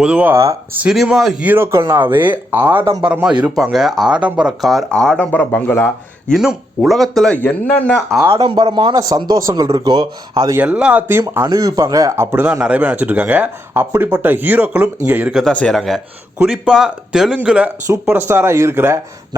பொதுவாக சினிமா ஹீரோக்கள்னாவே ஆடம்பரமாக இருப்பாங்க. ஆடம்பர கார் ஆடம்பர பங்களா. இன்னும் உலகத்தில் என்னென்ன ஆடம்பரமான சந்தோஷங்கள் இருக்கோ அது எல்லாத்தையும் அணிவிப்பாங்க. அப்படி தான் நிறைய பேர் நினச்சிட்டு இருக்காங்க. அப்படிப்பட்ட ஹீரோக்களும் இங்கே இருக்க தான் செய்கிறாங்க குறிப்பாக தெலுங்கில் சூப்பர் ஸ்டாராக இருக்கிற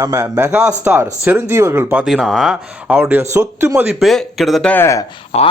நம்ம மெகா ஸ்டார் சிரஞ்சீவி பார்த்தீங்கன்னா அவருடைய சொத்து மதிப்பே கிட்டத்தட்ட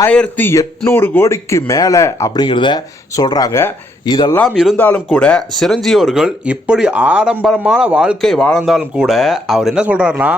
ஆயிரத்தி எட்நூறு கோடிக்கு மேலே அப்படிங்கிறத சொல்கிறாங்க இதெல்லாம் இருந்தாலும் கூட சிரஞ்சீவர்கள் இப்படி ஆடம்பரமான வாழ்க்கை வாழ்ந்தாலும் கூட அவர் என்ன சொல்கிறாருன்னா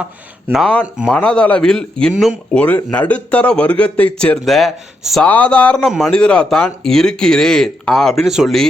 நான் மனதளவில் இன்னும் ஒரு நடுத்தர வர்க்கத்தைச் சேர்ந்த சாதாரண மனிதராக தான் இருக்கிறேன் அப்படின்னு சொல்லி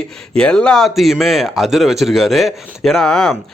எல்லாத்தையுமே அதிர வச்சிருக்காரு. ஏன்னா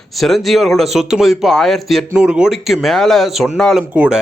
சிரஞ்சீவி அவர்களோட சொத்து மதிப்பு ஆயிரத்தி எட்நூறு கோடிக்கு மேலே சொன்னாலும் கூட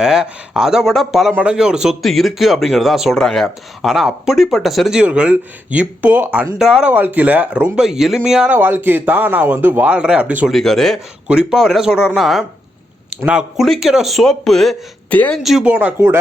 அதை விட பல மடங்கு ஒரு சொத்து இருக்குது அப்படிங்கிறதா சொல்கிறாங்க ஆனால் அப்படிப்பட்ட சிரஞ்சீவர்கள் இப்போது இப்போ அன்றாட வாழ்க்கையில் ரொம்ப எளிமையான வாழ்க்கையை தான் நான் வந்து வாழ்கிறேன் அப்படின்னு சொல்லியிருக்காரு. குறிப்பாக அவர் என்ன சொல்கிறாருன்னா நான் குளிக்கிற சோப்பு தேஞ்சு போனால் கூட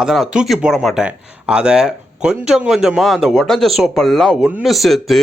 அதை நான் தூக்கி போட மாட்டேன். அதை கொஞ்சம் கொஞ்சமாக அந்த உடஞ்ச சோப்பெல்லாம் ஒன்று சேர்த்து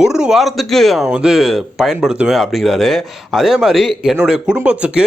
ஒரு வாரத்துக்கு வந்து பயன்படுத்துவேன் அப்படிங்கிறாரு. அதே மாதிரி என்னுடைய குடும்பத்துக்கு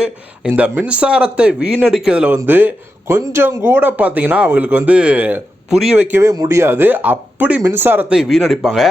இந்த மின்சாரத்தை வீணடிக்கிறதுல வந்து கொஞ்சம் கூட பார்த்திங்கன்னா அவங்களுக்கு வந்து புரிய வைக்கவே முடியாது. அப்படி மின்சாரத்தை வீணடிப்பாங்க.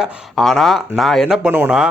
ஆனால் நான் என்ன பண்ணுவேன்னா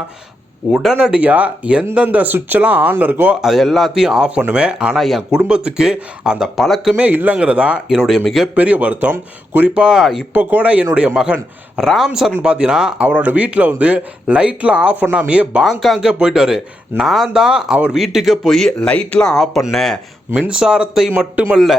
உடனடியாக எந்தெந்த சுவிட்செல்லாம் ஆனில் இருக்கோ அது எல்லாத்தையும் ஆஃப் பண்ணுவேன். ஆனால் என் குடும்பத்துக்கு அந்த பழக்கமே இல்லைங்கிறது தான் என்னுடைய மிகப்பெரிய வருத்தம். குறிப்பாக இப்போ கூட என்னுடைய மகன் ராம் சரண் பார்த்தீங்கன்னா அவரோட வீட்டில் வந்து லைட்லாம் ஆஃப் பண்ணாமையே பாங்காங்கே போயிட்டார். நான் தான் அவர் வீட்டுக்கே போய் லைட்லாம் ஆஃப் பண்ணேன். மின்சாரத்தை மட்டுமல்ல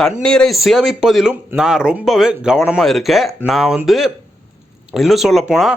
தண்ணீரை சேமிப்பதிலும் நான் ரொம்பவே கவனமாக இருக்கேன். நான் வந்து இன்னும் சொல்லப்போனால்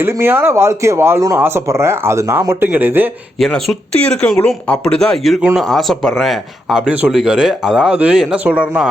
எளிமையான வாழ்க்கையை வாழணும்னு ஆசைப்பட்றேன். அது நான் மட்டும் கிடையாது என்னை சுற்றி இருக்கவங்களும் அப்படி தான் இருக்கணும்னு ஆசைப்பட்றேன் அப்படின்னு சொல்லியிருக்காரு. அதாவது என்ன சொல்கிறேன்னா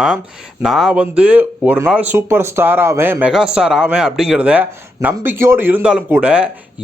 நான் வந்து ஒரு நாள் சூப்பர் ஸ்டார் ஆவேன் மெகா ஸ்டார் ஆவேன் அப்படிங்கிறத நம்பிக்கையோடு இருந்தாலும் கூட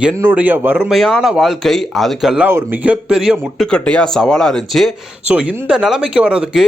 என்னுடைய வறுமையான வாழ்க்கை அதுக்கெல்லாம் ஒரு மிகப்பெரிய முட்டுக்கட்டையாக சவாலாக இருந்துச்சு. ஸோ இந்த நிலைமைக்கு வர்றதுக்கு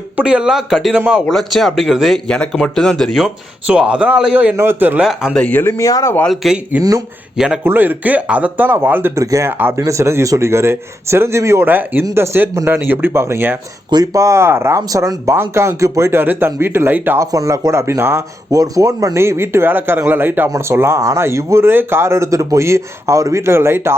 எப்படியெல்லாம் கடினமாக உழைச்சேன் அப்படிங்கிறது எனக்கு மட்டும்தான் தெரியும். ஸோ அதனாலேயோ என்னவோ தெரில அந்த எளிமையான வாழ்க்கை இன்னும் எனக்குள்ளே இருக்குது அதைத்தான் நான் வாழ்ந்துட்டு இருக்கேன் அப்படின்னு சிரஞ்சீவி சொல்லியிருக்காரு. சிரஞ்சீவியோட இந்த ஸ்டேட்மெண்ட்டை நீங்கள் எப்படி பார்க்குறீங்க குறிப்பாக ராம் சரண் பாங்காங்க்கு போயிட்டாரு. தன் வீட்டு லைட் ஆஃப் பண்ணல கூட அப்படின்னா ஒரு ஃபோன் பண்ணி வீட்டு வேலைக்காரங்களை லைட் ஆஃப் பண்ண சொல்லலாம். ஆனால் இவரே கார் எடுத்துகிட்டு போய் அவர் வீட்டில் லைட்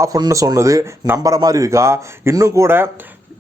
ஆஃப் பண்ணு சொன்னது நம்புற மாதிரி இருக்கா? இன்னும் கூட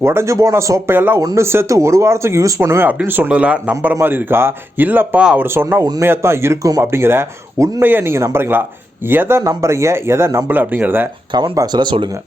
உடஞ்சி போன சோப்பையெல்லாம் ஒன்று சேர்த்து ஒரு வாரத்துக்கு யூஸ் பண்ணுவேன் அப்படின்னு சொன்னதில் நம்புற மாதிரி இருக்கா? இல்லைப்பா அவர் சொன்னால் உண்மையாக தான் இருக்கும் அப்படிங்கிற உண்மையை நீங்கள் நம்புறீங்களா? எதை நம்புறீங்க எதை நம்பலை அப்படிங்கிறத கமெண்ட் பாக்ஸில் சொல்லுங்கள்